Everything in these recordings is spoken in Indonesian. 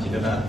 Cidera.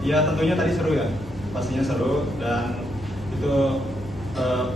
Ya tentunya tadi seru ya, pastinya seru dan itu eh,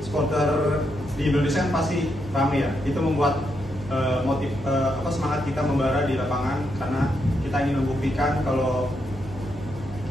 supporter di Indonesia kan pasti ramai ya. Itu membuat eh, motif eh, apa semangat kita membara di lapangan karena kita ingin membuktikan kalau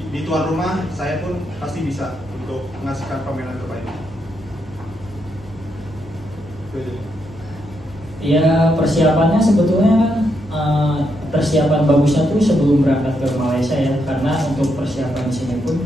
di tuan rumah saya pun pasti bisa untuk menghasilkan permainan terbaik. Itu aja. Ya persiapannya sebetulnya eh, persiapan bagusnya tuh sebelum berangkat ke Malaysia ya karena untuk persiapan di sini pun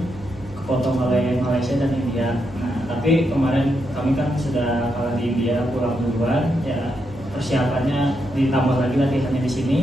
kepotong oleh Malaysia dan India. Nah tapi kemarin kami kan sudah kalah di India pulang duluan ya persiapannya ditambah lagi latihannya di sini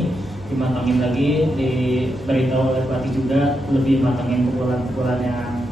dimatangin lagi diberitahu oleh pelatih juga lebih matangin pukulan-pukulan yang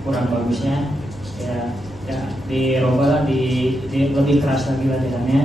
kurang bagusnya ya ya dirubah lah di, di lebih keras lagi latihannya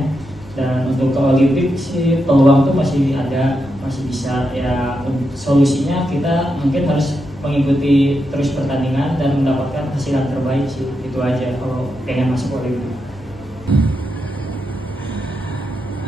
dan untuk ke Olimpik sih peluang tuh masih ada masih bisa. Ya solusinya kita mungkin harus mengikuti terus pertandingan dan mendapatkan hasil yang terbaik sih. Itu aja kalau pengen masuk Olimpik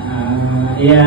Eh, ya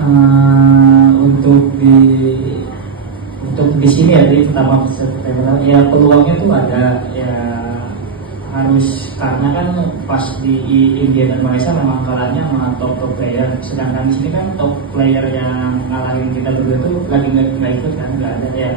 eh, untuk di untuk di sini ya di pertama ya peluangnya tuh ada. Ya harus karena kan pas di India dan Malaysia memang kalahnya sama top top player. Sedangkan di sini kan top player yang ngalahin kita berdua tuh lagi nggak ikut kan nggak ada. Ya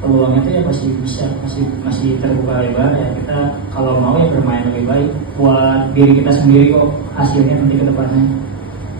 peluangnya tuh ya masih bisa masih masih terbuka lebar ya. Kita kalau mau ya bermain lebih baik buat diri kita sendiri kok hasilnya nanti ke depannya.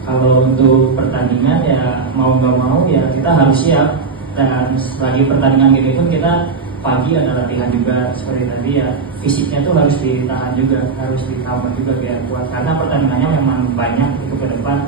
Kalau untuk pertandingan ya mau nggak mau ya kita harus siap. Dan lagi pertandingan gini pun kita pagi ada latihan juga seperti tadi ya fisiknya tuh harus ditahan juga harus ditambah juga biar kuat karena pertandingannya memang banyak itu ke depan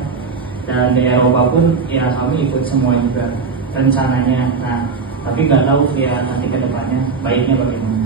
dan di Eropa pun ya kami ikut semua juga rencananya nah tapi nggak tahu ya nanti ke depannya baiknya bagaimana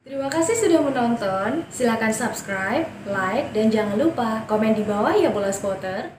Terima kasih sudah menonton. Silakan subscribe, like, dan jangan lupa komen di bawah ya bola spotter.